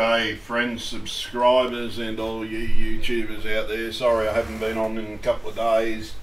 Okay, friends, subscribers, and all you YouTubers out there. Sorry I haven't been on in a couple of days.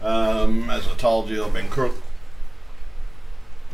Um, as I told you, I've been crook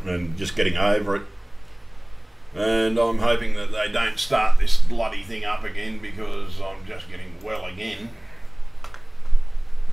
and just getting over it. And I'm hoping that they don't start this bloody thing up again because I'm just getting well again.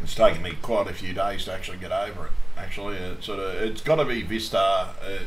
It's taken me quite a few days to actually get over it. Actually, it's sort of it's got to be Vista. Uh,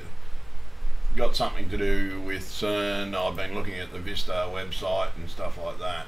got something to do with CERN. I've been looking at the Vista website and stuff like that.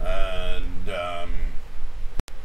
And um,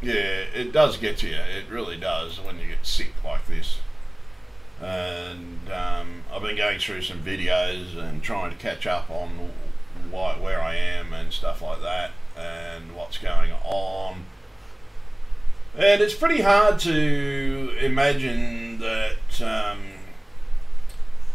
yeah, it does get you. It really does when you get sick like this. And um, I've been going through some videos and trying to catch up on why, where I am and stuff like that and what's going on. And it's pretty hard to imagine that. Um,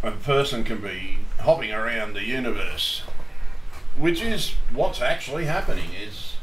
a person can be hopping around the universe, which is what's actually happening. Is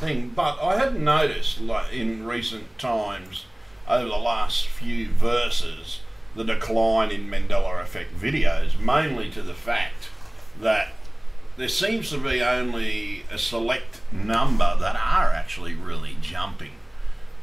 thing, but I had noticed like in recent times over the last few verses the decline in Mandela effect videos, mainly to the fact that there seems to be only a select number that are actually really jumping.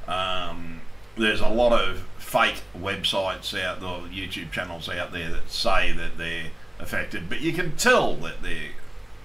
Um, there's a lot of fake websites out there, YouTube channels out there that say that they're affected, but you can tell that they're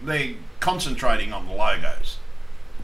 they're concentrating on the logos,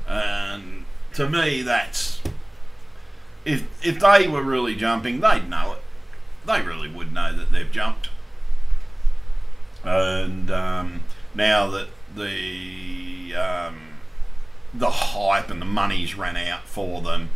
and to me, that's if if they were really jumping, they'd know it. They really would know that they've jumped, and um, now that the um, the hype and the money's ran out for them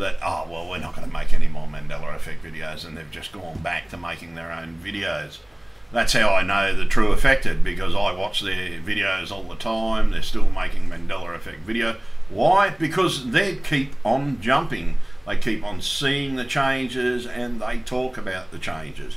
that oh well we're not going to make any more Mandela effect videos and they've just gone back to making their own videos. That's how I know the true affected because I watch their videos all the time. They're still making Mandela effect video. Why? Because they keep on jumping. They keep on seeing the changes and they talk about the changes.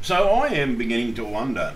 So I am beginning to wonder: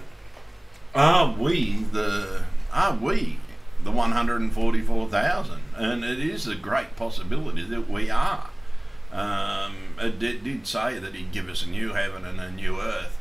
Are we the? Are we the 144,000, and it is a great possibility that we are. Um, it did, did, say that he'd give us a new heaven and a new earth,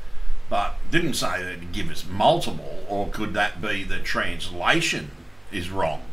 but didn't say that he'd give us multiple, or could that be the translation is wrong?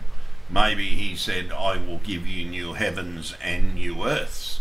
Maybe he said, I will give you new heavens and new earths.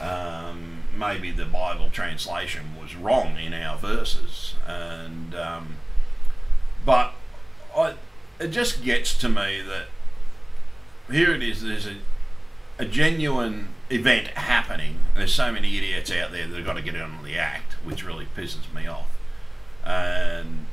Um, maybe the Bible translation was wrong in our verses, and um, but I it just gets to me that here it is. There's a a genuine event happening. There's so many idiots out there that have got to get on the act, which really pisses me off. And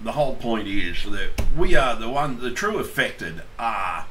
the whole point is that we are the one, the true affected are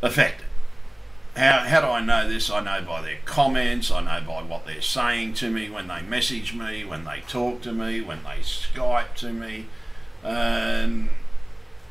affected. How, how do I know this? I know by their comments, I know by what they're saying to me when they message me, when they talk to me, when they Skype to me. And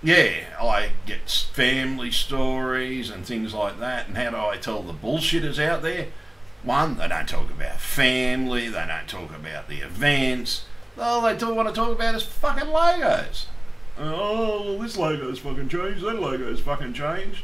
yeah, I get family stories and things like that. And how do I tell the bullshitters out there? One, they don't talk about family, they don't talk about the events. All they do want to talk about is fucking logos. Oh, this logo's fucking changed, that logo's fucking changed.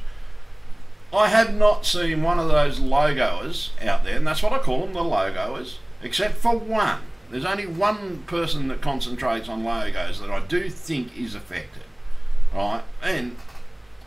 I have not seen one of those logoers out there, and that's what I call them, the logoers, except for one. There's only one person that concentrates on logos that I do think is affected right? And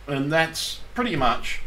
and that's pretty much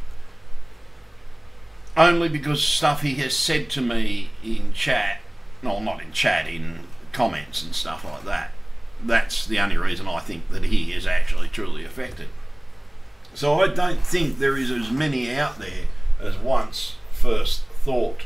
only because stuff he has said to me in chat, no, not in chat, in comments and stuff like that. That's the only reason I think that he is actually truly affected. So I don't think there is as many out there as once first thought.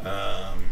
Um,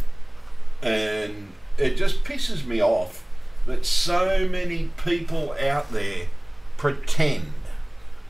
and it just pisses me off that so many people out there pretend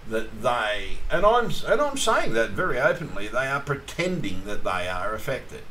that they and I'm and I'm saying that very openly they are pretending that they are affected.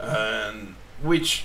And which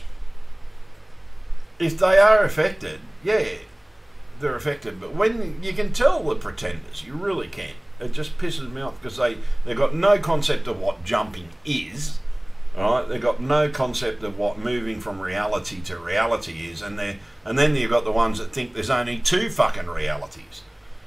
if they are affected yeah they're affected. But when you can tell the pretenders you really can. It just pisses me off because they they've got no concept of what jumping is right? They've got no concept of what moving from reality to reality is, and they and then you've got the ones that think there's only two fucking realities.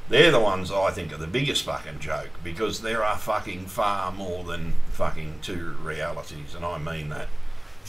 They're the ones I think are the biggest fucking joke because there are fucking far more than fucking two realities, and I mean that.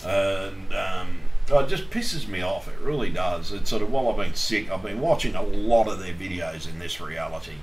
And um, Oh, it just pisses me off. It really does. It's sort of while I've been sick, I've been watching a lot of their videos in this reality,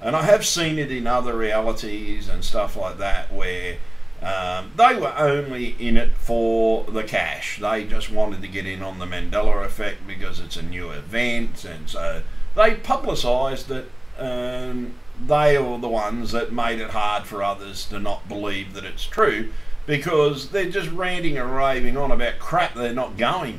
and I have seen it in other realities and stuff like that where um, they were only in it for the cash. They just wanted to get in on the Mandela effect because it's a new event, and so they publicised it. Um, they were the ones that made it hard for others to not believe that it's true because they're just ranting and raving on about crap they're not going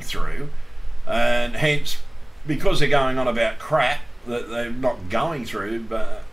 through, and hence, because they're going on about crap that they're not going through, but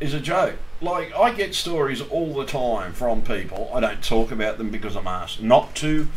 is a joke. Like I get stories all the time from people. I don't talk about them because I'm asked not to.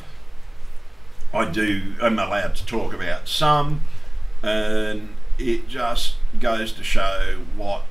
I do. I'm allowed to talk about some, and it just goes to show what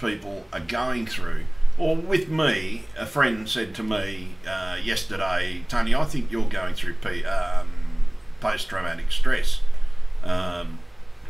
people are going through Or with me, a friend said to me uh, yesterday, Tony, I think you're going through P- um, post traumatic stress. Um,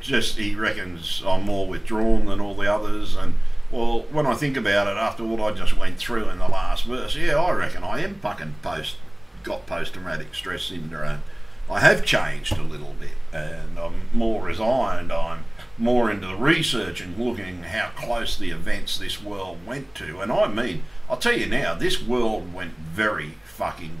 just he reckons I'm more withdrawn than all the others, and well, when I think about it, after what I just went through in the last verse, yeah, I reckon I am fucking post got post traumatic stress syndrome. I have changed a little bit, and I'm more resigned. I'm more into the research and looking how close the events this world went to. And I mean, I'll tell you now, this world went very fucking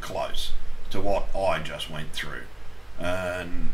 close to what I just went through. And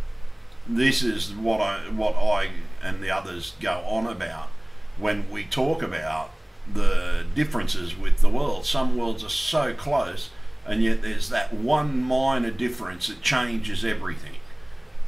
this is what I what I and the others go on about when we talk about the differences with the world. Some worlds are so close and yet there's that one minor difference that changes everything.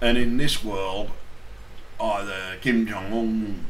And in this world, either Kim Jong Un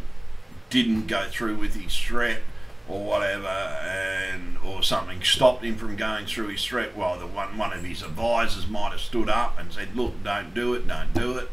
didn't go through with his threat or whatever, and or something stopped him from going through his threat. Well, the one one of his advisors might have stood up and said, "Look, don't do it, don't do it."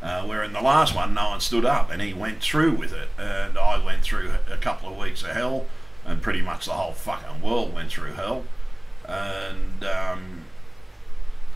Uh, where in the last one, no one stood up and he went through with it, and I went through a couple of weeks of hell, and pretty much the whole fucking world went through hell. And um,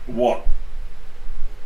what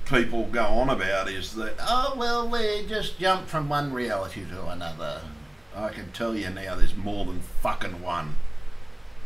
people go on about is that, oh, well, we just jumped from one reality to another. I can tell you now there's more than fucking one.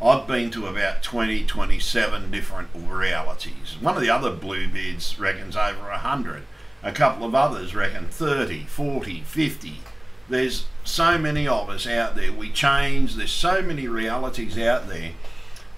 I've been to about 20, 27 different realities. One of the other Bluebeards reckons over 100. A couple of others reckon 30, 40, 50. There's so many of us out there. We change. There's so many realities out there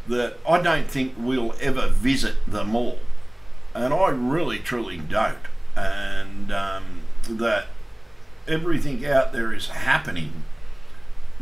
that I don't think we'll ever visit them all and I really truly don't. And um, that everything out there is happening.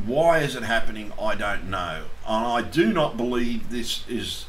Why is it happening? I don't know. And I do not believe this is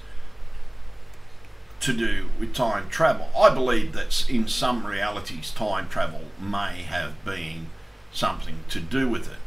to do with time travel. I believe that in some realities, time travel may have been something to do with it.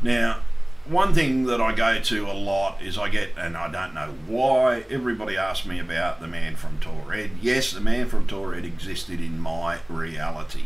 Now, one thing that I go to a lot is I get, and I don't know why, everybody asks me about the man from Taured. Yes, the man from Taured existed in my reality.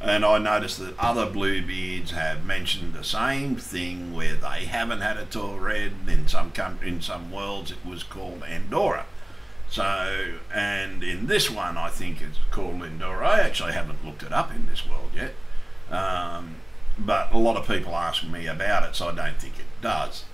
And I noticed that other Bluebeards have mentioned the same thing where they haven't had a Taured. In some in some worlds, it was called Andorra. So, and in this one, I think it's called Andorra. I actually haven't looked it up in this world yet. Um, but a lot of people ask me about it, so I don't think it does.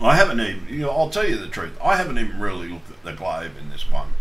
I haven't even, you know, I'll tell you the truth, I haven't even really looked at the globe in this one.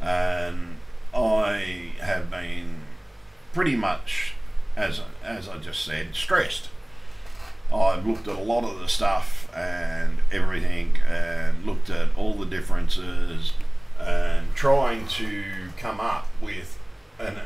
And I have been pretty much, as, as I just said, stressed. I've looked at a lot of the stuff and everything and looked at all the differences and trying to come up with an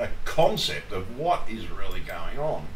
a concept of what is really going on.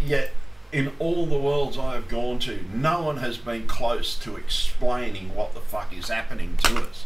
Yet, in all the worlds I have gone to, no one has been close to explaining what the fuck is happening to us.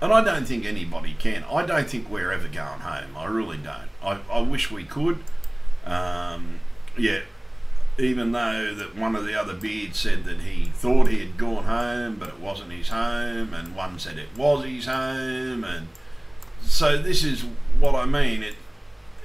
And I don't think anybody can. I don't think we're ever going home. I really don't. I, I wish we could. Um, yeah, even though that one of the other beards said that he thought he had gone home, but it wasn't his home, and one said it was his home, and so this is what I mean. It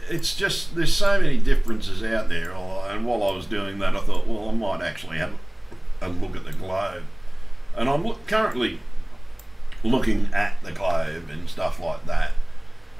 it's just there's so many differences out there. And while I was doing that, I thought, well, I might actually have a look at the globe. And I'm look, currently looking at the globe and stuff like that.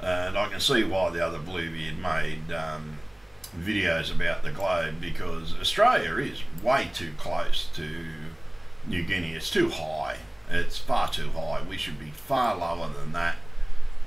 And I can see why the other Bluebeard made um, videos about the globe because Australia is way too close to New Guinea. It's too high. It's far too high. We should be far lower than that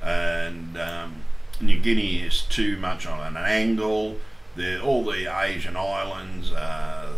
and um, New Guinea is too much on an angle. The, all the Asian islands uh,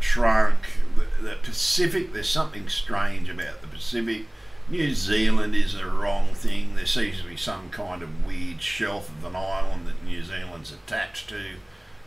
shrunk. The, the Pacific, there's something strange about the Pacific. New Zealand is a wrong thing. There seems to be some kind of weird shelf of an island that New Zealand's attached to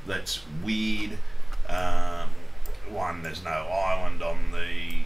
that's weird. Um, one, there's no island on the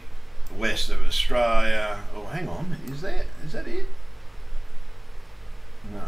west of Australia. Oh, hang on, is that is that it? No.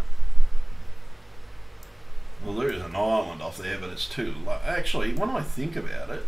Well, there is an island off there, but it's too low. Actually, when I think about it,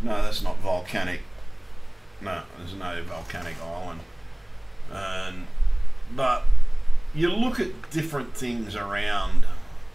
no, that's not volcanic. No, there's no volcanic island. But you look at different things around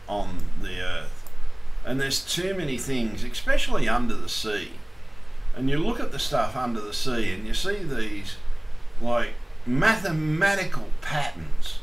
on the earth, and there's too many things, especially under the sea. And you look at the stuff under the sea, and you see these like mathematical patterns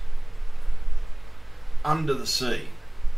under the sea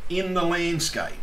in the landscape.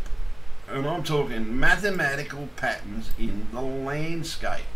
And I'm talking mathematical patterns in the landscape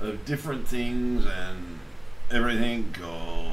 of different things and everything or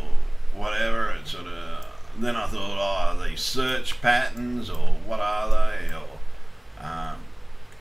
whatever. It sort of. Then I thought, oh, are these search patterns or what are they? Or, um,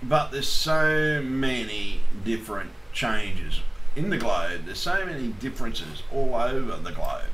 but there's so many different changes in the globe. There's so many differences all over the globe.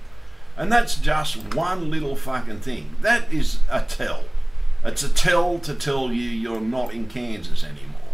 And that's just one little fucking thing. That is a tell. It's a tell to tell you you're not in Kansas anymore.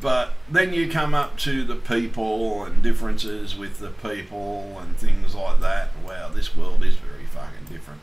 But then you come up to the people and differences with the people and things like that. Wow, this world is very fucking different.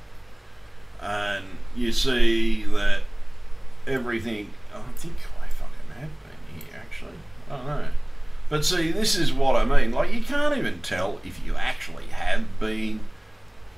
And you see that everything. I think I fucking have been here actually. I don't know. But see, this is what I mean. Like, you can't even tell if you actually have been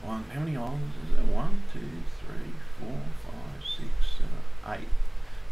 one. How many islands is there? One, two, three, four, five, six, seven, eight.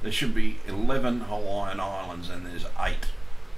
There should be eleven Hawaiian islands, and there's eight.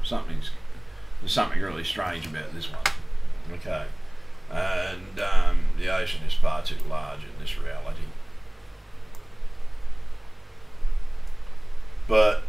Something's there's something really strange about this one. Okay, and um, the ocean is far too large in this reality. But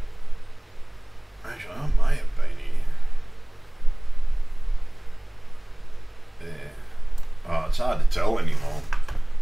actually, I may have been here. Yeah. Oh, it's hard to tell anymore.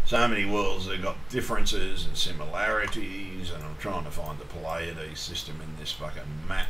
So many worlds that got differences and similarities, and I'm trying to find the Pleiades system in this fucking map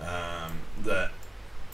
um, that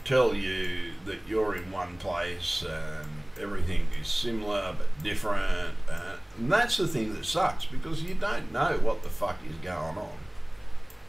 tell you that you're in one place and everything is similar but different. Uh, and that's the thing that sucks because you don't know what the fuck is going on.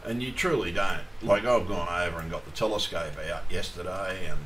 And you truly don't. Like, I've gone over and got the telescope out yesterday and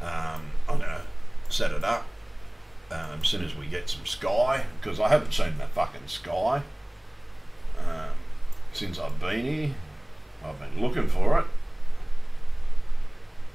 um, I'm going to set it up um, as soon as we get some sky, because I haven't seen that fucking sky um, since I've been here. I've been looking for it,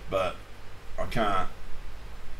but I can't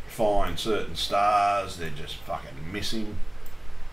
find certain stars. They're just fucking missing,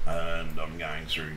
and I'm going through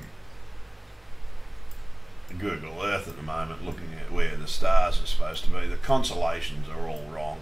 Google Earth at the moment, looking at where the stars are supposed to be. The constellations are all wrong,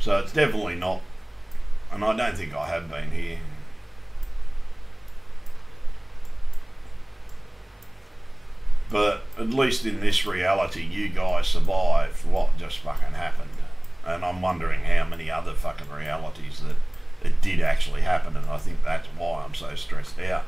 so it's definitely not and I don't think I have been here. But at least in this reality, you guys survived what just fucking happened. And I'm wondering how many other fucking realities that it did actually happen. And I think that's why I'm so stressed out.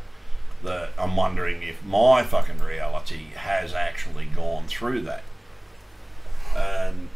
That I'm wondering if my fucking reality has actually gone through that. And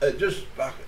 it just fucking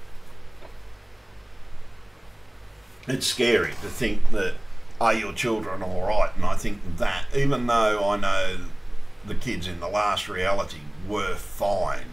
it's scary to think that are your children all right? And I think that even though I know the kids in the last reality were fine,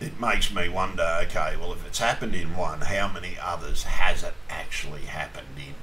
it makes me wonder. Okay, well, if it's happened in one, how many others has it actually happened in?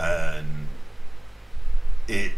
And it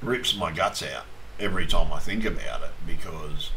rips my guts out every time I think about it because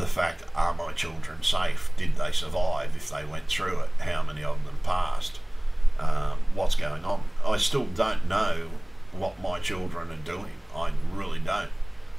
the fact are my children safe? Did they survive if they went through it? How many of them passed? Um, what's going on? I still don't know what my children are doing. I really don't.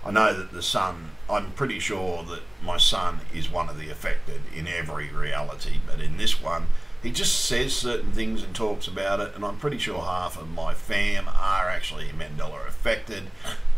I know that the son, I'm pretty sure that my son is one of the affected in every reality, but in this one, he just says certain things and talks about it, and I'm pretty sure half of my fam are actually Mandela affected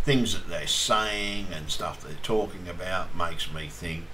things that they're saying and stuff they're talking about makes me think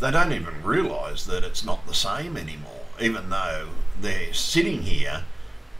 they don't even realise that it's not the same anymore. even though they're sitting here,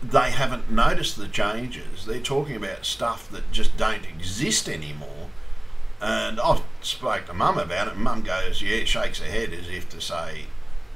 they haven't noticed the changes. They're talking about stuff that just don't exist anymore. And I spoke to mum about it, and mum goes, Yeah, shakes her head as if to say,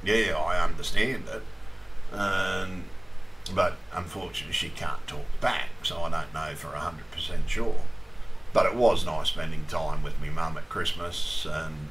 Yeah, I understand it. And but unfortunately, she can't talk back, so I don't know for 100% sure. But it was nice spending time with my mum at Christmas, and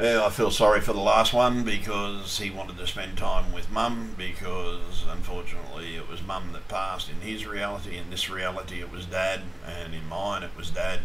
yeah, I feel sorry for the last one because he wanted to spend time with mum because unfortunately it was mum that passed in his reality. In this reality, it was dad, and in mine, it was dad.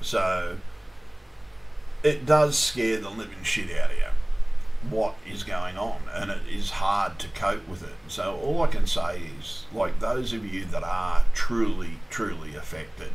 So it does scare the living shit out of you what is going on, and it is hard to cope with it. So all I can say is, like those of you that are truly, truly affected,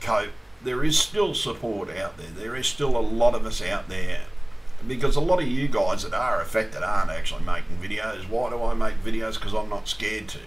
cope. There is still support out there. There is still a lot of us out there because a lot of you guys that are affected aren't actually making videos. Why do I make videos? Because I'm not scared to.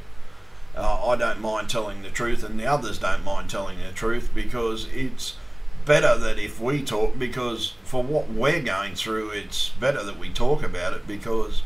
Uh, I don't mind telling the truth, and the others don't mind telling the truth because it's better that if we talk because for what we're going through it's better that we talk about it because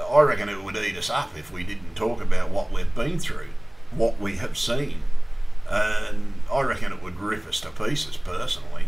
I reckon it would eat us up if we didn't talk about what we've been through, what we have seen. And I reckon it would rip us to pieces personally.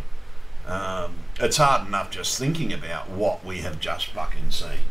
Um, it's hard enough just thinking about what we have just fucking seen.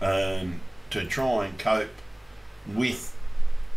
Um, to try and cope with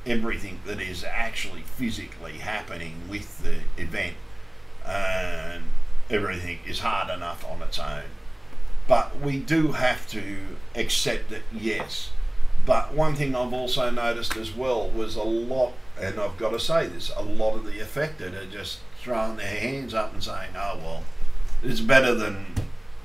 everything that is actually physically happening with the event and everything is hard enough on its own. But we do have to accept it, yes. But one thing I've also noticed as well was a lot, and I've got to say this, a lot of the affected are just throwing their hands up and saying, oh, well, it's better than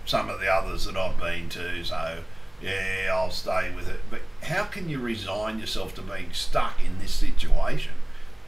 some of the others that I've been to, so yeah, I'll stay with it. But how can you resign yourself to being stuck in this situation?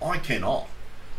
I cannot.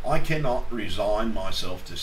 I cannot resign myself to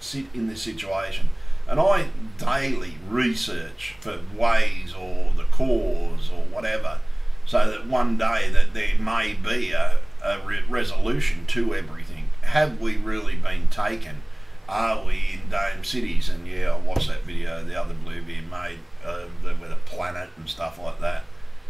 sit in this situation. And I daily research for ways or the cause or whatever, so that one day that there may be a, a re- resolution to everything. Have we really been taken? Are we in dome cities? And yeah, I watched that video the other Bluebeard made uh, with a planet and stuff like that.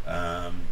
Um,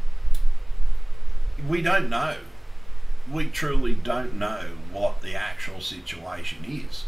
we don't know we truly don't know what the actual situation is.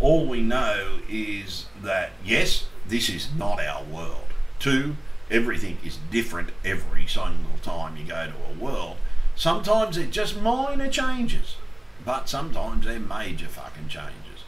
All we know is that, yes, this is not our world. Two, everything is different every single time you go to a world. Sometimes it's just minor changes, but sometimes they're major fucking changes.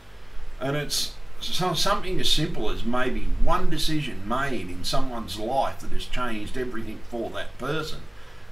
And it's something as simple as maybe one decision made in someone's life that has changed everything for that person.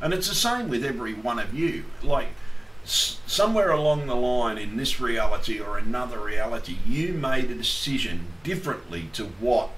And it's the same with every one of you. Like, somewhere along the line in this reality or another reality, you made a decision differently to what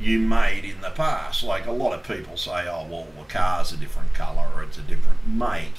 you made in the past. Like a lot of people say, oh, well, the car's a different colour or it's a different make.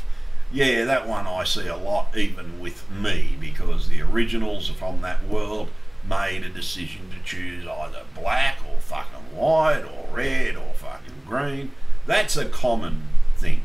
Yeah, that one I see a lot, even with me, because the originals from that world made a decision to choose either black or fucking white or red or fucking green. That's a common thing.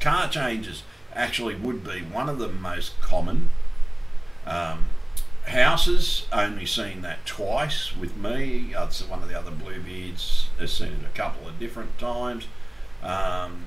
Car changes actually would be one of the most common. Um, houses, only seen that twice with me. It's one of the other Bluebeards has seen it a couple of different times. Um,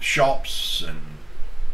shops and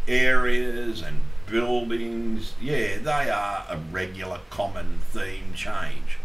areas and buildings, yeah, they are a regular common theme change.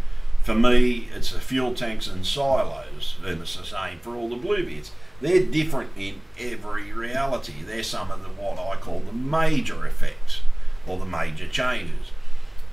For me, it's the fuel tanks and silos, and it's the same for all the Bluebeards. They're different in every reality. They're some of the what I call the major effects or the major changes.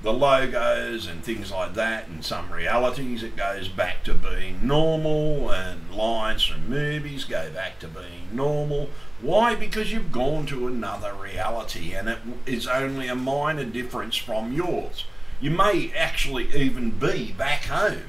The logos and things like that, in some realities, it goes back to being normal, and lines from movies go back to being normal. Why? Because you've gone to another reality and it is only a minor difference from yours. You may actually even be back home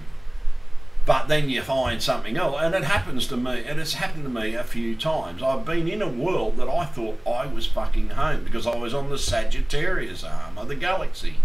but then you find something else. And it happens to me and it's happened to me a few times. I've been in a world that i thought i was fucking home because i was on the sagittarius arm of the galaxy.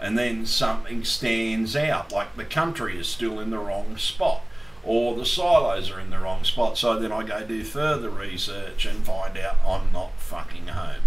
And then something stands out like the country is still in the wrong spot or the silos are in the wrong spot. So then i go do further research and find out i'm not fucking home.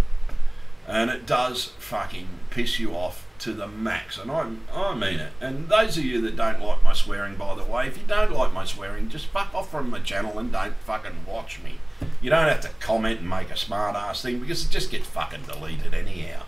And it does fucking piss you off to the max, and I I mean it. And those of you that don't like my swearing, by the way, if you don't like my swearing, just fuck off from my channel and don't fucking watch me. You don't have to comment and make a smart ass thing because it just gets fucking deleted anyhow.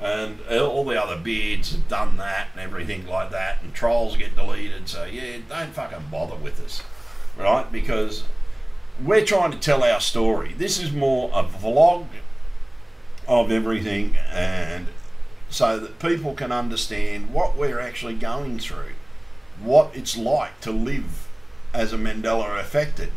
And all the other beards have done that and everything like that, and trolls get deleted. So yeah, don't fucking bother with us, right? Because we're trying to tell our story. This is more a vlog of everything and so that people can understand what we're actually going through, what it's like to live as a Mandela affected.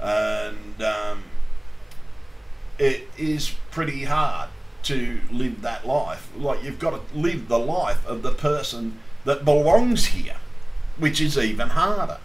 And um, it is pretty hard to live that life. Like you've got to live the life of the person that belongs here, which is even harder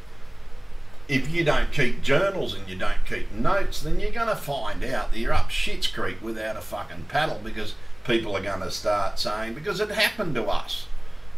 if you don't keep journals and you don't keep notes, then you're going to find out that you're up shit's creek without a fucking paddle because people are going to start saying, because it happened to us.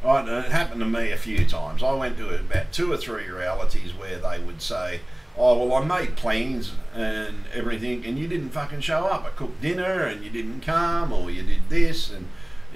Right, it happened to me a few times. I went to about two or three realities where they would say, oh, well, I made plans and everything, and you didn't fucking show up. I cooked dinner and you didn't come, or you did this, and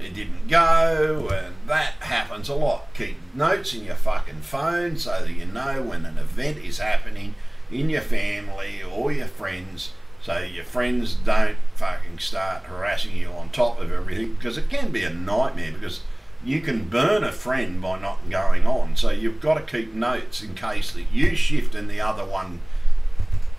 it didn't go, and that happens a lot. Keep notes in your fucking phone so that you know when an event is happening in your family or your friends, so your friends don't fucking start harassing you on top of everything, because it can be a nightmare, because you can burn a friend by not going on. So you've got to keep notes in case that you shift and the other one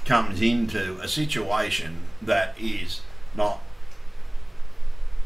comes into a situation that is not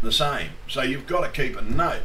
the same. So you've got to keep a note.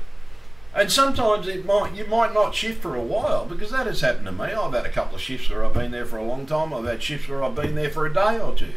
And sometimes it might you might not shift for a while because that has happened to me. I've had a couple of shifts where I've been there for a long time. I've had shifts where I've been there for a day or two.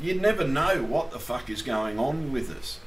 You never know what the fuck is going on with us.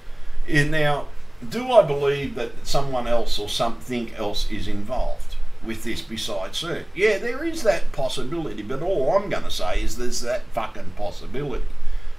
Now, do I believe that someone else or something else is involved with this besides CERN? Yeah, there is that possibility, but all I'm going to say is there's that fucking possibility.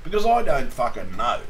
Because I don't fucking know.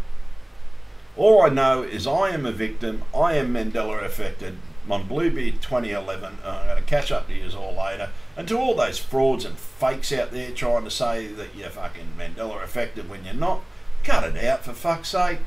All I know is I am a victim. I am Mandela affected. On Bluebeard 2011. I'm uh, going to catch up to you all later. And to all those frauds and fakes out there trying to say that you're fucking Mandela affected when you're not, cut it out for fuck's sake.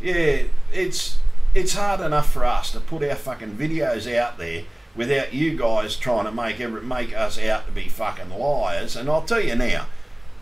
Yeah, it's it's hard enough for us to put our fucking videos out there without you guys trying to make every, make us out to be fucking liars. And I'll tell you now,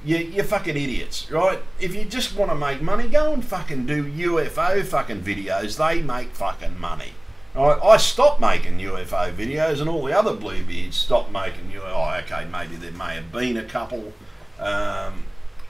you, you're fucking idiots, right? If you just want to make money, go and fucking do UFO fucking videos. They make fucking money. I stopped making UFO videos, and all the other Bluebeards stopped making UFO. Oh, okay, maybe there may have been a couple, um,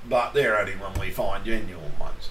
but they're only when we find genuine ones.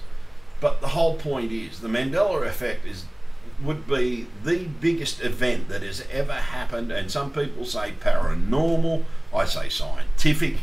But the whole point is the Mandela effect is would be the biggest event that has ever happened, and some people say paranormal. I say scientific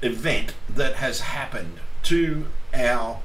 event that has happened to our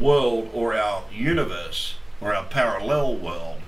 world or our universe or our parallel world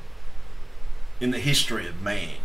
in the history of man?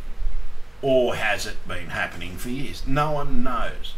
Or has it been happening for years? No one knows.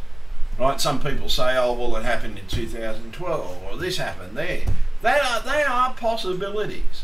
Right? Some people say, oh, well, it happened in 2012 or this happened there. They are, they are possibilities.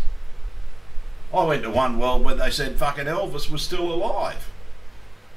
I went to one world where they said fucking Elvis was still alive.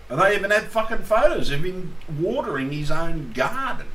And they even had fucking photos of him watering his own garden.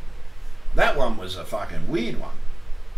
That one was a fucking weird one.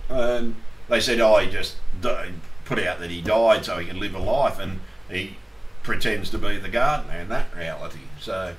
And they said, oh, he just put out that he died so he can live a life, and he pretends to be the gardener in that reality. So,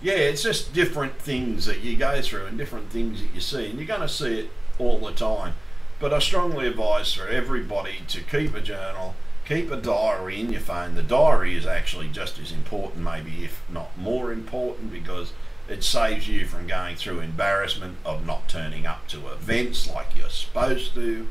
yeah, it's just different things that you go through and different things that you see, and you're going to see it all the time. But I strongly advise for everybody to keep a journal keep a diary in your phone. The diary is actually just as important, maybe if not more important, because it saves you from going through embarrassment of not turning up to events like you're supposed to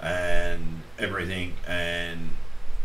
and everything. And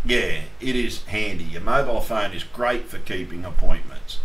yeah, it is handy. Your mobile phone is great for keeping appointments.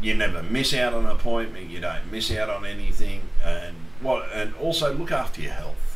You never miss out on an appointment, you don't miss out on anything, and what and also look after your health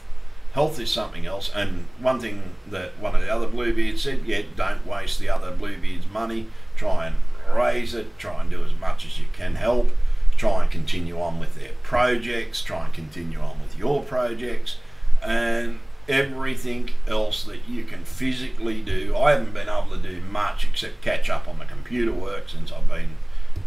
health is something else. And one thing that one of the other Bluebeards said, yeah, don't waste the other Bluebeards' money. Try and raise it. Try and do as much as you can help. Try and continue on with their projects. Try and continue on with your projects. And everything else that you can physically do. I haven't been able to do much except catch up on the computer work since I've been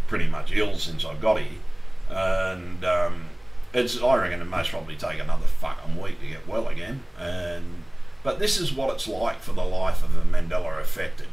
pretty much ill since I got here. And um, it's I reckon it most probably take another fucking week to get well again. And but this is what it's like for the life of a Mandela affected.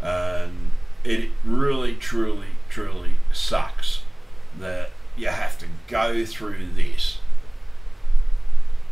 And it really, truly, truly sucks that you have to go through this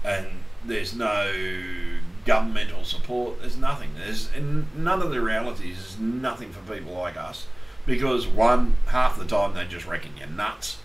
and there's no governmental support. There's nothing. There's none of the realities. There's nothing for people like us because one half the time they just reckon you're nuts,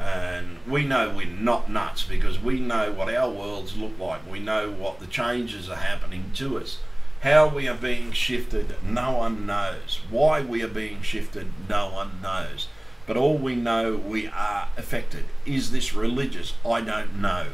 and we know we're not nuts because we know what our worlds look like. We know what the changes are happening to us. How we are being shifted, no one knows. Why we are being shifted, no one knows. But all we know, we are affected. Is this religious? I don't know.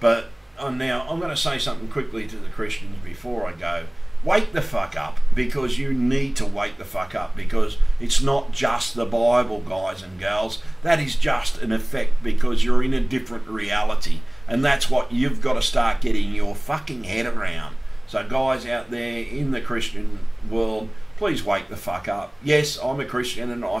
But uh, now I'm going to say something quickly to the Christians before I go. Wake the fuck up because you need to wake the fuck up because it's not just the Bible, guys and girls. That is just an effect because you're in a different reality. And that's what you've got to start getting your fucking head around. So, guys out there in the Christian world, please wake the fuck up. Yes, I'm a Christian and I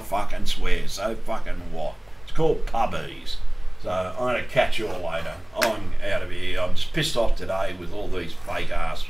fucking swear. So fucking what? It's called pubbies. So I'm going to catch you all later. I'm out of here. I'm just pissed off today with all these fake ass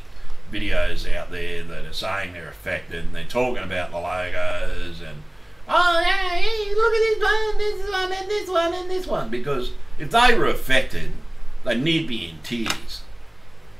videos out there that are saying they're affected and they're talking about the logos and oh yeah, look at this one, this one, and this one, and this one. Because if they were affected, they need be in tears.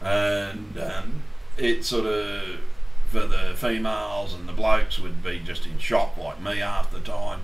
And um, it sort of for the females and the blokes would be just in shock like me half the time.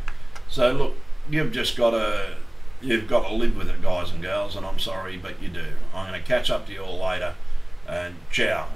So look, you've just got to you've got to live with it, guys and girls, and I'm sorry, but you do. I'm going to catch up to you all later, and ciao.